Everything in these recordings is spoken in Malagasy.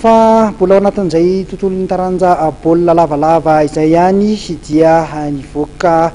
Fa mbola ao anatin'izay tontolon'ny taranja baolina lavalava izay ihany dia nivoaka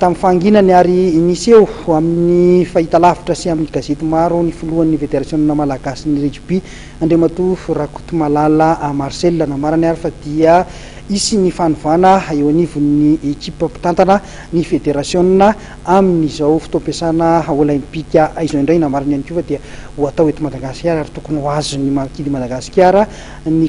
tamin'ny fahanginany ary niseho amin'ny fahitalavitra sy amin'ny gazety maro ny filohan'ny Federasiona malagasin'ny Rugby, Andriamatoa Rakotomalala Marcel. Nambarany ary fa dia hisy ny fanovana eo anivon'ny ekipa mpitantana ny federasiona Amin'izao fotoam-piasana Olaimpika izao indray, nambarany ihany koa fa dia ho atao eto Madagasikara ary tokony ho azon'ny Marquis de Madagascar ny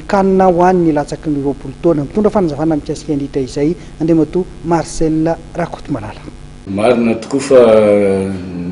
can ho an'ny latsaky ny roapolo taona. Mitondra fanazavana mikasika ny ritra izay Andriamatoa Marcel Rakotomalala. Marina tokoa fa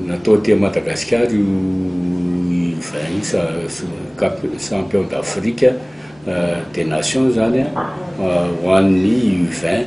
natao aty Madagasikara io vin io, champion d'Afrique des nations izany ho an'ny vin.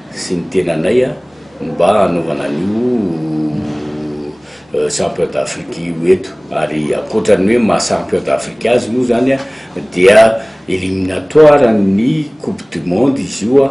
sy ny tenanay mba hanaovana an'io champion d'Afrique io eto ary ankoatra ny hoe maha champion d'Afrique azy moa zany dia eliminatoire ny coupe du monde izy io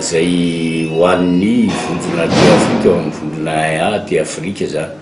zay ho an'ny vondrona aty Afrika ho an'ny vondrona un a aty Afrika zany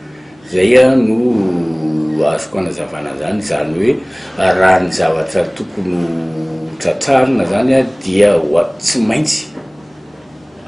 zay no azoko anazavana an'izany zany hoe raha ny zavatra tokony ho tratrarina zany dia tsy maintsy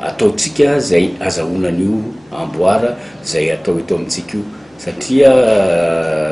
ataontsika zay azahoana an'io amboara zay atao eto amintsika io satria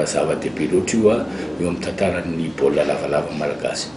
zava-dehibe loatra io an eo amin'ny tantaran'ny baolina lavalava malagasy.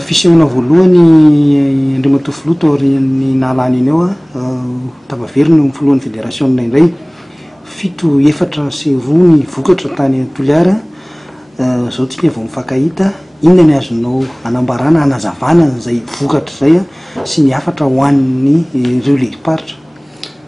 Fisehoana voalohany Andriamatoa Filoha tao aorian'ny nahalany iny ao, tafaverina ny Filohan'ny Federasiona indray, fito, efatra sy roa ny vokatra tany Toliara. Eh, zao tsika vao mifankahita, inona ny azonao anambarana hanazavana an'izay vokatra izay sy ny hafatra ho an'ny ireo ligiparitra?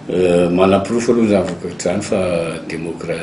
Eh, manaporofo aloha izany vokatra izany fa demokra,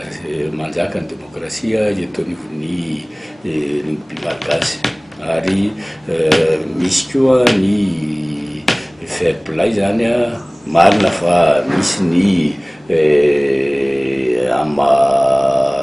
manjaka ny demokrasia eto anivon'ny Renivohitra Malagasy. Ary eh, misy koa ny fair play izany an, marina fa misy ny eh, amin'ny maha.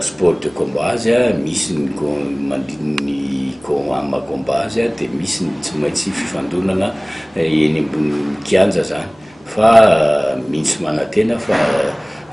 Sport de combat azy a, misy ny gong mandriny ny gong amin'ny maha combat azy a, dia misy ny tsy maintsy fifandonana eny ambonin'ny kianja zany, fa mihintsy manantena fa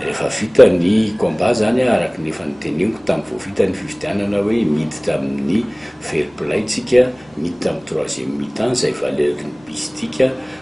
rehefa vita ny combat zany a, araka ny efa noteneniko tamin'ny vao vita ny fifidianana hoe miditra amin'ny fair play tsika, Ny tamin'ny troisième mi-temps izay valeur nupistique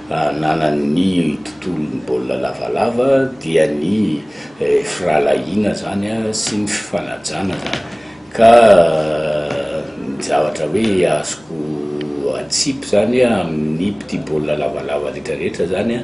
ananan'ny tontolon'ny baolina lavalava dia ny firahalahiana izany sy ny fifanajana izany ka ny zavatra hoe azoko atsipy izany amin'ny mpitia baolina lavalava rehetra rehetra izany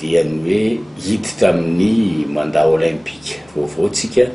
dia ny hoe hiditra amin'ny mandat olympique vaovao tsika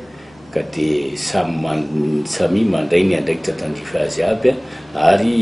ka dia samy man samia mandray ny andraikitra tandrify azy aby ary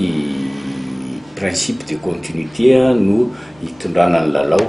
principe de continuité no hitondrana ny lalao,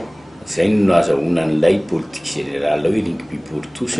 izay no nahazahoana an'ilay politique générale hoe rugby pour tous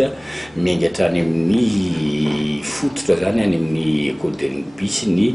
miainga hatrany amin'ny fototra izany any amin'ny ecole de rugby sy ny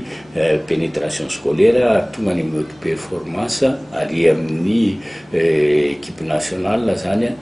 pénétration scolaire ary tonga any amin'ny haute performance ary amin'ny equipe nationale izany.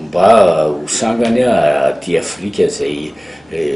Mba ho sangany aty Afrika zay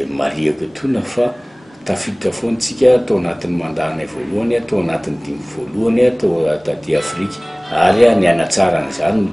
marihako etoana fa tafiditra foana tsika tao anatin'ny mandat-nay voalohany, tao anatin'ny dimy voalohany tao taty Afrika ary ny hanatsarana izany no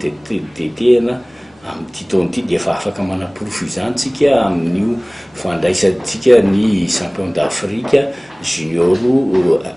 tetehana amin'ity taona ity dia efa afaka manaporofo izany tsika amin'io fandraisantsika ny Champion d'Afrique Junior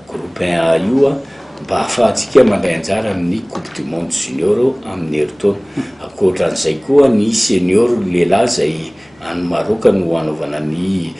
Groupe un A io. Mba hahafahantsika mandray anjara amin'ny Coupe du Monde Junior amin'ny herintaona. Ankoatran'izay koa ny Senior lehilahy izay any Maroc no hanaovana ny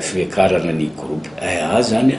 fiakarana ny groupe un A izany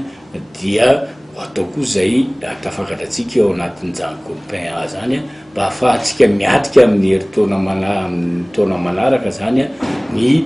dia ho atao koa izay tafakatra antsika ao anatin'izany groupe un A izany mba hahafahantsika miatrika amin'ny herintaona amin'ny taona manaraka izany ny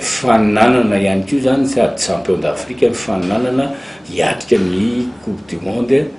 faninanana ihany koa izany sady Champion d'Afrique ny faninanana hiatrika ny coupe du monde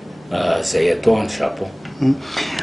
izay atao any Japon.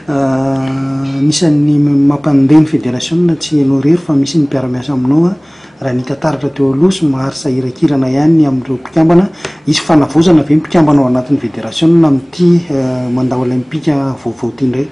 Anisan'ny mampandeha ny federasiona tsy ianao irery fa misy ny mpiara-miasa aminao raha ny hita taratra teo aloha somary sahirankirana ihany ny amin'ireo mpikambana, hisy fanavaozana ve ny mpikambana ao anatin'ny federasiona amin'ity mandat olaimpika vaovao ity indray?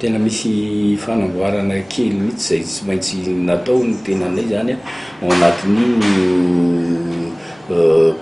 Tena misy fanamboarana kely mihitsy izay tsy maintsy natao ny tenanay izany ao anatin'io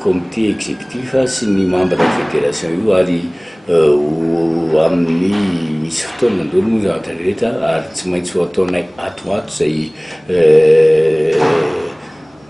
comité exécutif sy ny membres fédération io ary ho amin'ny misy fotoana daholo moa ny zavatra rehetra ary tsy maintsy ho ataonay ato ato izay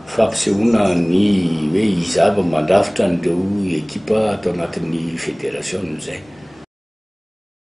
fampisehoana ny hoe iza avy no mandrafitra an'ireo ekipa ato anatin'ny fédération amin'izay.